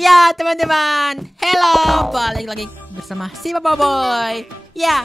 Ya teman-teman, hello, balik lagi bersama si Papa Boy. Ya,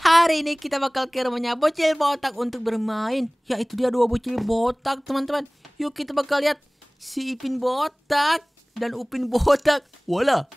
hari ini kita bakal ke rumahnya bocil botak untuk bermain. Ya itu dia dua bocil botak teman-teman. Yuk kita bakal lihat si Ipin botak dan Upin botak. Wala,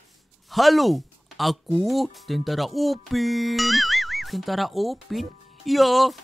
halo, aku tentara Upin. Tentara Upin, Iya,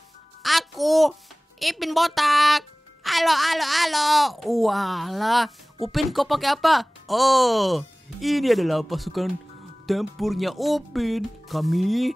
aku Ipin botak. Halo, halo, halo. Walah, Upin kau pakai apa? Oh, ini adalah pasukan tempurnya Upin. Kami,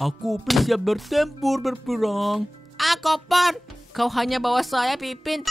aku Upin siap bertempur berperang. Aku pun. Kau hanya bawa saya Pipin.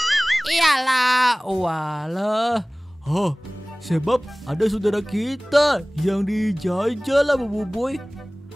Iyalah. Walah, oh, sebab ada saudara kita yang dijajah lah Bobo Boy.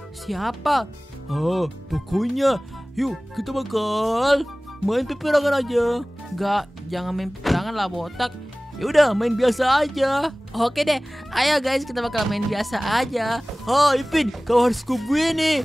Siapa? Oh, pokoknya, yuk kita bakal main peperangan aja. Gak, jangan main perangan lah botak. Ya udah, main biasa aja. Oke deh, ayo guys kita bakal main biasa aja. Oh, Ipin, kau harus ke ini.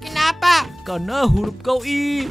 Kenapa? Karena huruf kau I.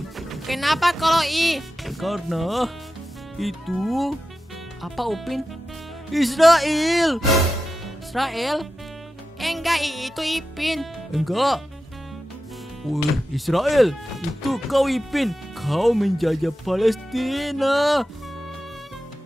Kenapa kalau I? Karena itu Apa Upin? Israel. Israel? Enggak, I itu Ipin. Enggak. Wih, Israel. Itu kau Ipin. Kau menjajah Palestina.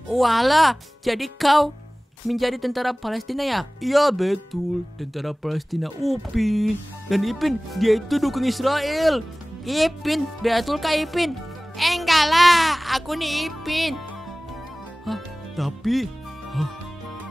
Walah, jadi kau menjadi tentara Palestina ya? Iya betul, tentara Palestina Upin. Dan Ipin, dia itu dukung Israel. Ipin, betul kah Ipin? Enggak lah, aku nih Ipin. Tapi, hah,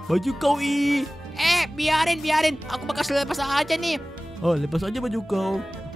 baju kau I. Eh, biarin, biarin. Aku bakal lepas aja nih. Oh, lepas aja baju kau.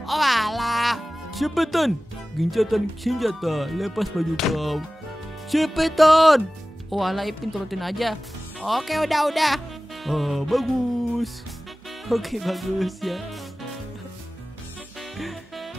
Oh alah. Cepetan, gencatan senjata, lepas baju kau. Cepetan. Oh alah Ipin turutin aja. Oke, udah, udah. Oh, bagus. Oke, bagus ya.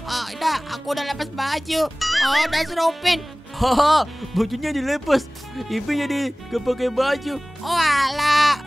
Oh, udah, aku udah lepas baju. Oh, udah suruh Upin. Haha, bajunya dilepas. Ipin jadi gak pakai baju. Oh alah.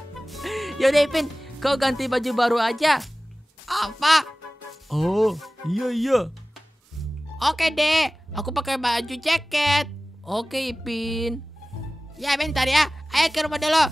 Yaudah Ipin, kau ganti baju baru aja. Apa? Oh, iya iya. Oke deh, aku pakai baju jaket. Oke Ipin. Ya bentar ya, ayo ke rumah dulu.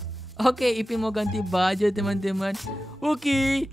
Oke Ipin mau ganti baju teman-teman. Oke.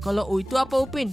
Kalau U itu apa Upin?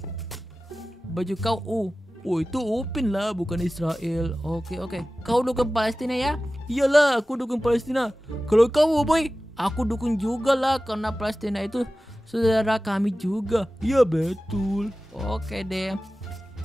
Baju kau U. Oh, itu Upin lah, bukan Israel. Oke oke. Kau dukung Palestina ya? Iyalah, aku dukung Palestina. Kalau kamu, boy, Aku dukung juga lah karena Palestina itu saudara kami juga. iya betul. Oke deh.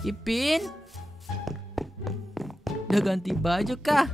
Ipin. Udah ganti baju kah?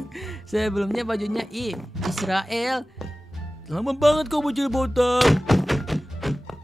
Sebelumnya bajunya I Israel. Lama banget kau bocil botak.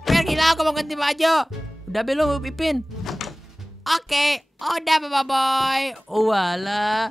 Pergilah aku mau ganti baju. Udah belum Ipin? Oke, udah Papa Boy. Wala.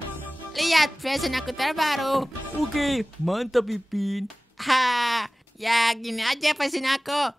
Lihat fashion aku terbaru. Oke, mantap Ipin. Ha, ya gini aja fashion aku.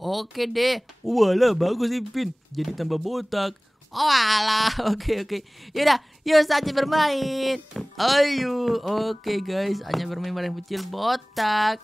Oke deh. Walah, bagus Ipin. Jadi tambah botak. Oh alah, oke oke. Yaudah, yuk saja bermain. Ayo, oke guys, hanya bermain bareng kecil botak.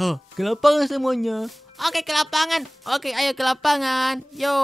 Hah, ke lapangan semuanya. Oke ke lapangan, oke ayo ke lapangan. Yo.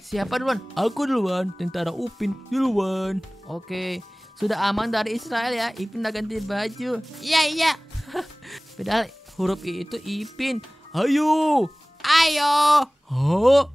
Siapa duluan? Aku duluan, tentara Upin duluan. Oke, sudah aman dari Israel ya. Ipin udah ganti baju. Iya iya. Padahal huruf I itu Ipin. Ayo. Ayo. Hah?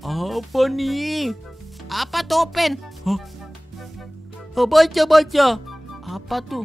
Apa nih? Apa tuh Ah, baca baca. Apa tuh?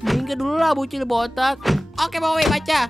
Minggir dulu lah bucil botak. Oke Bowie baca.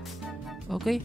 Oke.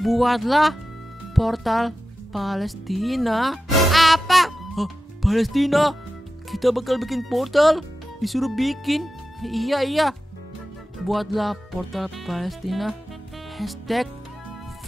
Buatlah portal Palestina. Apa? Hah, Palestina. Kita bakal bikin portal. Disuruh bikin. Iya iya. Buatlah portal Palestina. Hashtag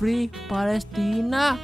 Free Palestina.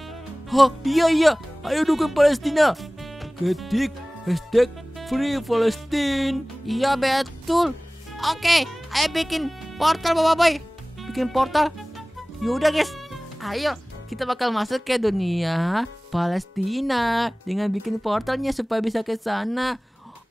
Hah, iya iya. Ayo dukung Palestina. Ketik hashtag Free Palestine. Iya betul. Oke, ayo bikin portal Bapak Boy. Bikin portal. Yaudah guys, ayo kita bakal masuk ke dunia Palestina dengan bikin portalnya supaya bisa ke sana.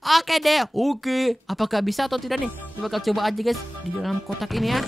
Oke deh. Oke. Apakah bisa atau tidak nih? Kita bakal coba aja guys di dalam kotak ini ya.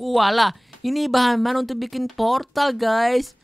Wala, ini bahan-bahan untuk bikin portal guys.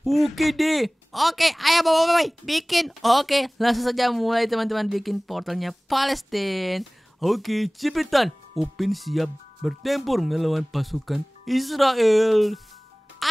Oke deh. Oke, ayo bapak bapak bikin. Oke, langsung saja mulai teman-teman bikin portalnya Palestina. Oke, cepetan. Upin siap bertempur melawan pasukan Israel.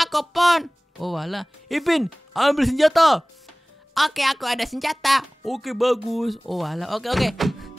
Aku pun. Oh wala. Ipin, ambil senjata. Oke, aku ada senjata. Oke, bagus. Oh alah, oke oke.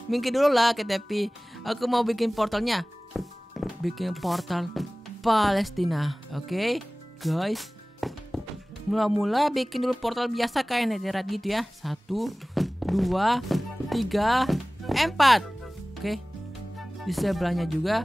Minggir dulu lah ke tepi. Aku mau bikin portalnya. Bikin portal Palestina. Oke, guys. Mula-mula bikin dulu portal biasa kayak netherite gitu ya. Satu, dua, tiga, empat. Oke. Di sebelahnya juga.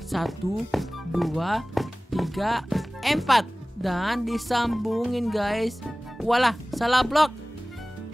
Satu, dua, tiga, empat. Dan disambungin guys. Walah, salah blok.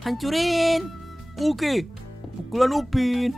Hancurin. Oke, pukulan Upin.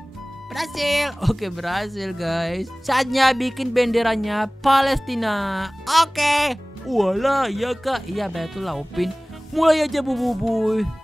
Berhasil. Oke, berhasil guys. Saatnya bikin benderanya Palestina. Oke. Wala, ya kak. Iya betul lah Upin. Mulai aja bu bu bu.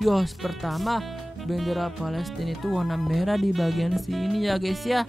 Yos, pertama bendera Palestina itu warna merah di bagian sini ya guys ya.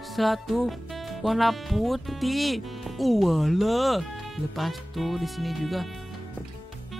Satu warna putih. Wala. Lepas tuh di sini juga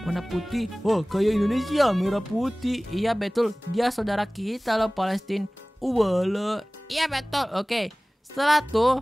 warna putih. Wah, kayak Indonesia, merah putih. Iya betul, dia saudara kita loh Palestina. Wala. Iya betul. Oke. Setelah tuh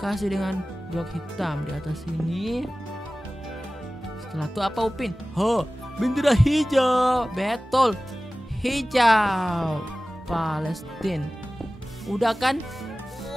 kasih dengan blok hitam di atas sini. Setelah tuh apa Upin? Ha, bendera hijau. Betul. Hijau. Palestina. Udah kan?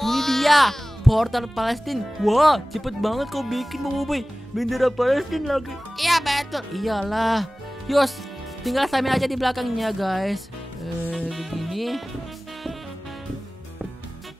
Ini dia portal Palestina. Wah, cepet banget kau bikin Boboiboy. Bendera Palestina lagi. Iya betul. Iyalah. Yos, tinggal sambil aja di belakangnya guys. Eh, begini.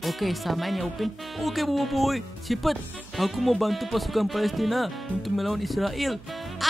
Oke, samain ya Upin. Oke Boboiboy, cepet. Aku mau bantu pasukan Palestina untuk melawan Israel.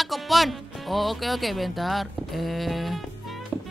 Aku pun. Oh, oke oke bentar. Eh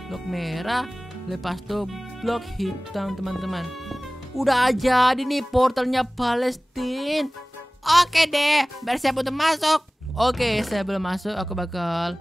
blok merah lepas tuh blok hitam teman-teman. Udah aja di nih portalnya Palestina. Oke deh, bersiap untuk masuk. Oke, saya belum masuk. Aku bakal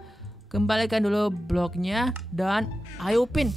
kembalikan dulu bloknya dan ayo Upin.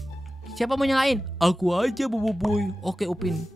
Siapa mau nyalain? Aku aja Boboiboy. Oke Upin.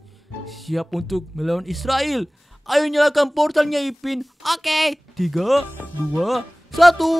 Siap untuk melawan Israel. Ayo nyalakan portalnya Ipin. Oke. Tiga, dua, satu.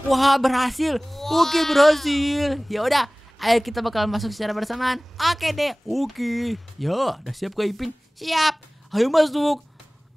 Wah, berhasil. Oke berhasil. Ya udah, ayo kita bakal masuk secara bersamaan. Oke deh. Oke. Ya, udah siap Kak Ipin? Siap. Ayo masuk.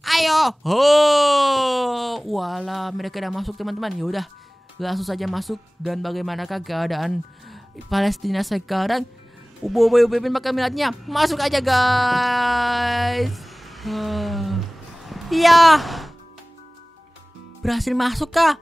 Ayo. Oh. Walah, mereka udah masuk teman-teman. Ya udah, langsung saja masuk dan bagaimanakah keadaan Palestina sekarang? Ubo-ubo Upin bakal melihatnya. Masuk aja guys. Ah. Iya. Berhasil masuk kah?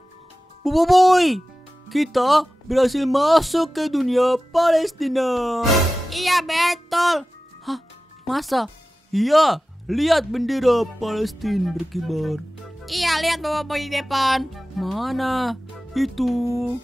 Boboiboy. Kita berhasil masuk ke dunia Palestina. Iya betul. Hah? Masa? Iya, lihat bendera Palestina berkibar. Iya lihat bawa di depan. Mana? Itu.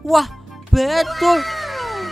Wah, betul.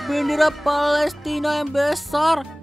Bendera Palestina yang besar.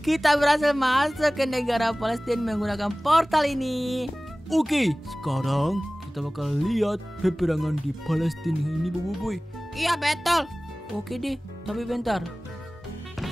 Kita berhasil masuk ke negara Palestina menggunakan portal ini. Oke, sekarang kita bakal lihat peperangan di Palestina ini, Boboiboy. Iya betul. Oke deh, tapi bentar.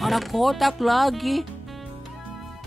Ada kotak lagi.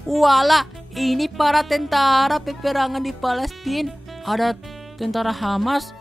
Wala, ini para tentara peperangan di Palestina. Ada tentara Hamas,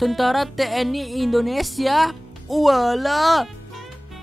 tentara TNI Indonesia, wala,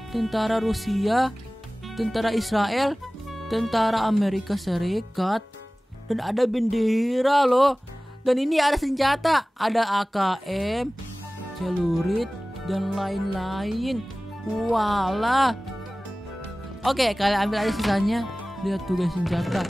tentara Rusia, tentara Israel, tentara Amerika Serikat, dan ada bendera loh. Dan ini ada senjata, ada AKM, celurit, dan lain-lain. Wala. Oke, kalian ambil aja sisanya. Lihat tugas senjata.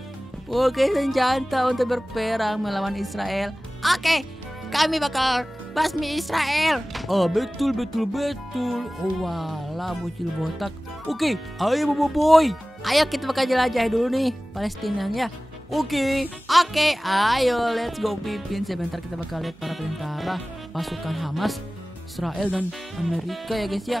Oke, senjata untuk berperang melawan Israel. Oke, kami bakal basmi Israel. Ah, betul, betul, betul. Oh, wala, bocil botak. Oke, ayo Boboiboy. Ayo kita bakal jelajah dulu nih Palestinanya. Oke. Oke, ayo let's go Pipin. Sebentar kita bakal lihat para tentara pasukan Hamas, Israel dan Amerika ya guys ya.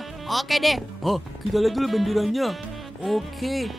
Oke deh. Ah, kita lihat dulu benderanya. Oke.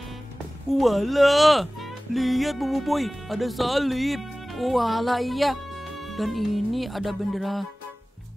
Wala, lihat Boboiboy, ada salib. Wala iya. Dan ini ada bendera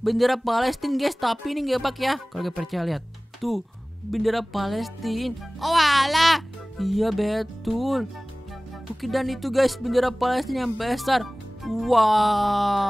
bendera Palestina guys, tapi ini nggak pak ya. Kalau gak percaya lihat. Tuh, bendera Palestina. Oh wala. Iya betul. Oke dan itu guys bendera Palestina yang besar. Wow.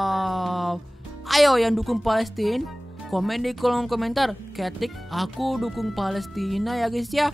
Ayo yang dukung Palestina, komen di kolom komentar. Ketik aku dukung Palestina ya guys ya.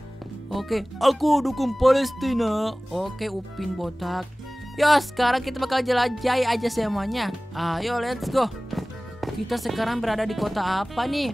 Oke, Aku dukung Palestina. oke Upin botak. Yo, sekarang kita bakal jelajahi aja semuanya. Ayo, let's go. Kita sekarang berada di kota apa nih?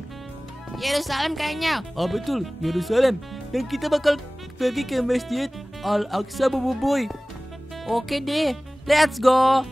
Yerusalem kayaknya. Ah betul, Yerusalem. Dan kita bakal pergi ke Masjid Al-Aqsa Bobo Boy. Oke deh, let's go.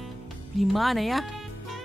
Di mana ya?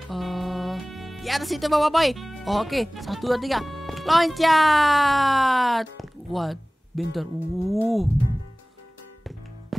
Eh, di atas itu Bapak Boy. Oke, satu dua tiga, loncat. Wah, bentar. Uh.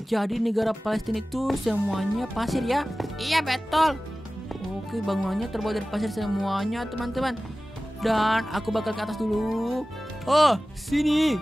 Jadi negara Palestina itu semuanya pasir ya? Iya betul. Oke, bangunannya terbuat dari pasir semuanya teman-teman. Dan aku bakal ke atas dulu. Ah, sini.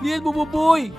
Lihat Bobo Boy.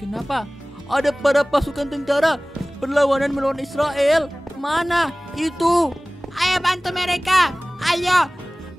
Kenapa? Ada para pasukan tentara perlawanan melawan Israel. Mana? Itu. Ayo bantu mereka. Ayo.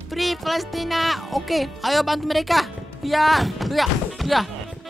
Free Palestina. Oke, ayo bantu mereka. Ya, ya, ya.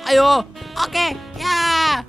Ayo. Oke, ya.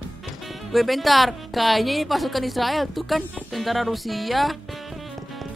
Weh bentar, kayaknya ini pasukan Israel tuh kan tentara Rusia,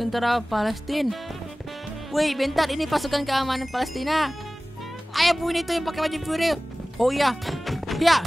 tentara Palestina. Wih, bentar ini pasukan keamanan Palestina. Ayo bunuh itu yang pakai baju biru. Oh iya, ya.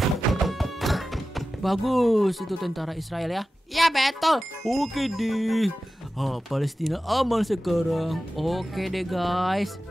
Bagus itu tentara Israel ya. Iya betul. Oke deh. Ah, Palestina aman sekarang. Oke deh guys.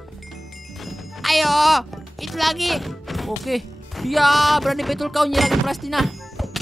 Ayo, itu lagi. Oke. Ya, berani betul kau nyerang Palestina.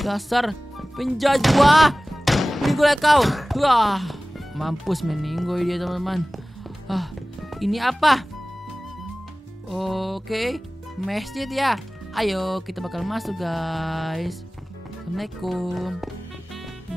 Dasar penjajah. Meninggal kau. Wah, mampus meninggal dia teman-teman. Ah, ini apa? Oke, masjid ya. Ayo, kita bakal masuk guys. Assalamualaikum.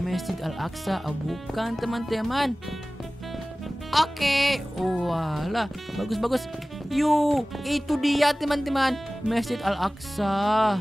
Masjid Al-Aqsa. Oh, bukan teman-teman. Oke, walah, bagus-bagus. Yuk, itu dia teman-teman, Masjid Al-Aqsa.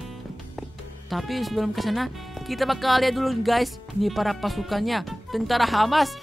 Tapi sebelum ke sana, kita bakal lihat dulu guys, ini para pasukannya, tentara Hamas.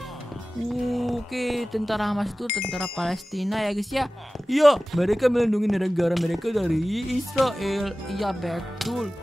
Oke, tentara Hamas itu tentara Palestina ya guys ya. Iya, mereka melindungi negara mereka dari Israel. Iya betul.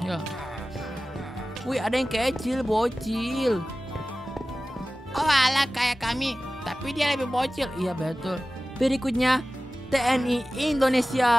Ya. Wih, ada yang kecil, bocil. Oh alah kayak kami, tapi dia lebih bocil. Iya betul. Berikutnya TNI Indonesia.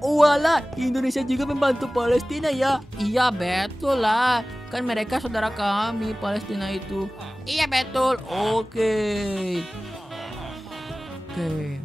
Walah, Indonesia juga membantu Palestina ya. Iya betul lah. Kan mereka saudara kami Palestina itu. Iya betul. Oke. Oke.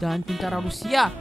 Dan tentara Rusia.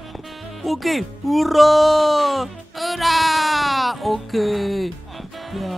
Oke, hurra! Ura. Oke. Ya.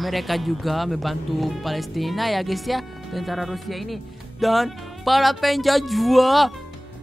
Mereka juga membantu Palestina ya guys ya. Tentara Rusia ini. Dan para penjajah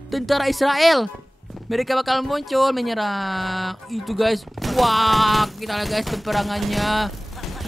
tentara Israel. Mereka bakal muncul menyerang. Itu guys. Wah, kita lihat guys peperangannya.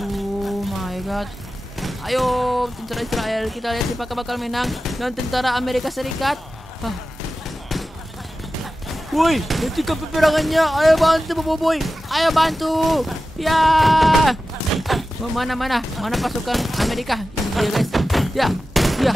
Oh my god. Ayo tentara Israel kita lihat siapa bakal menang dan tentara Amerika Serikat. Ah, Woi, hentikan peperangannya. Ayo bantu Bobo Boy. Ayo bantu. Ya. Oh, mana mana? Mana pasukan Amerika? Ini dia guys. Ya. Ya.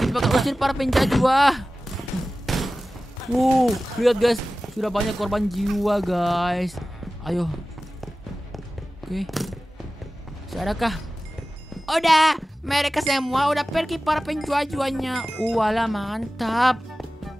Kita bakal usir para penjajah. Wow, lihat guys, sudah banyak korban jiwa guys. Ayo. Oke. Masih adakah? Udah, mereka semua udah pergi para penjual-jualnya. Wala mantap.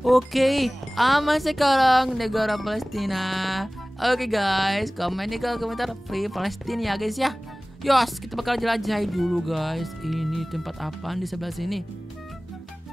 Oke, aman sekarang negara Palestina. Oke guys, komen di kolom komentar free Palestina ya guys ya. Yos, kita bakal jelajahi dulu guys. Ini tempat apa di sebelah sini?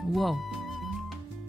Wow,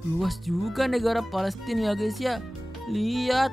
luas juga negara Palestina ya guys ya. Lihat,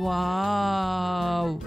wow.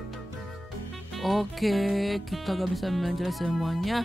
Oke, kita gak bisa menjelaskan semuanya.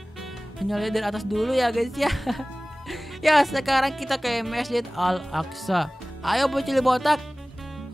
Hanya lihat dari atas dulu ya guys ya. ya, sekarang kita ke Masjid Al-Aqsa. Ayo bocil botak.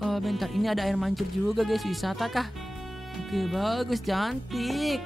Oh, bentar, ini ada air mancur juga guys, wisata kah? Oke, bagus, cantik.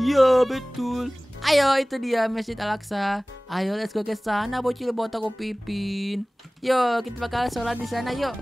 Iya, betul. Ayo, itu dia Masjid Al-Aqsa. Ayo, let's go ke sana, bocil botak Upipin. Yuk, kita bakal sholat di sana, yuk.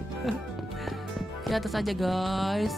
Di atas aja, guys.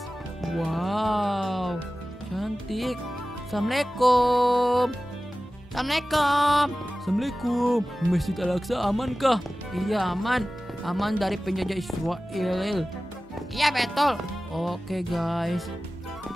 Wow, cantik. Assalamualaikum. Assalamualaikum. Assalamualaikum. Masjid Al-Aqsa amankah? Iya aman, aman dari penjajah Israel. Iya betul. Oke guys,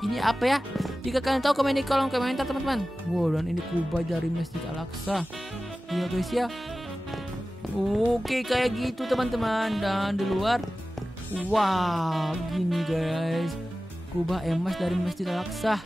ini apa ya? Jika kalian tahu komen di kolom komentar teman-teman. Wow dan ini kubah dari Masjid Al-Aqsa. Iya guys ya. Oke kayak gitu teman-teman dan di luar Wow, gini guys. Kubah emas dari Masjid Al-Aqsa.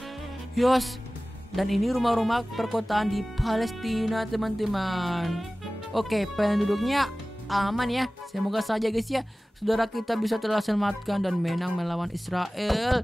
Yos. Dan ini rumah-rumah perkotaan di Palestina, teman-teman. Oke, penduduknya aman ya. Semoga saja guys ya, saudara kita bisa terselamatkan dan menang melawan Israel.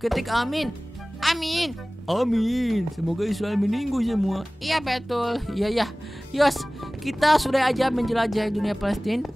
Ketik amin. Amin. Amin. Semoga Israel meninggal semua. Iya betul. Iya ya. Yos, kita sudah aja menjelajahi dunia Palestina.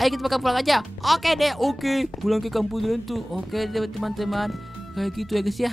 Ayo kita bakal pulang aja. Oke deh. Oke, pulang ke kampung dulu tuh. Oke deh teman-teman. Kayak gitu ya guys ya.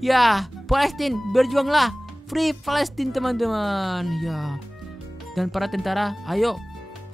Ya, Palestina berjuanglah. Free Palestina teman-teman. Ya. Dan para tentara, ayo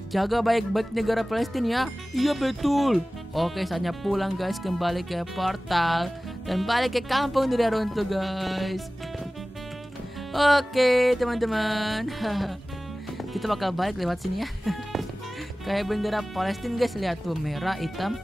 jaga baik-baik negara Palestina ya. Iya betul. Oke, saatnya pulang guys kembali ke portal dan balik ke kampung dari Runtuh guys. Oke, teman-teman. Kita bakal balik lewat sini ya. Kayak bendera Palestina guys, lihat tuh merah, hitam,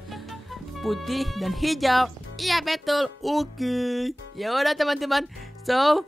putih dan hijau. Iya betul. Oke. Ya udah teman-teman. So,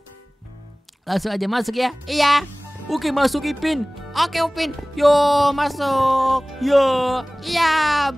langsung aja masuk ya. Iya. Oke, masuk Ipin. Oke Upin. Yo masuk. Ya. Iya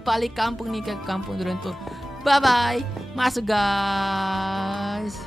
balik kampung nih ke kampung Durentu. Bye bye. Masuk guys.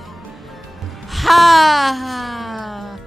Ha.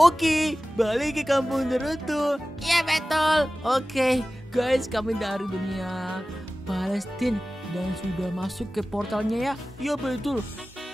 Oke, balik ke kampung Naruto. Iya betul. Oke, guys, kami dari dunia Palestina dan sudah masuk ke portalnya ya. Iya betul.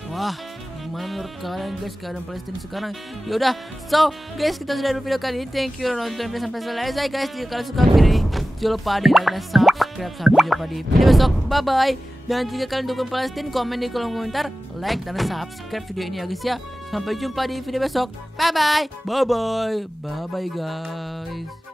Wah, gimana menurut kalian guys keadaan Palestina sekarang? Yaudah, so guys kita sudah video kali ini. Thank you udah nonton sampai selesai guys. Jika kalian suka video ini, jangan lupa di like dan subscribe. Sampai jumpa di video besok. Bye bye. Dan jika kalian dukung Palestina, komen di kolom komentar, like dan subscribe video ini ya guys ya. Sampai jumpa di video besok. Bye bye. Bye bye. Bye bye guys.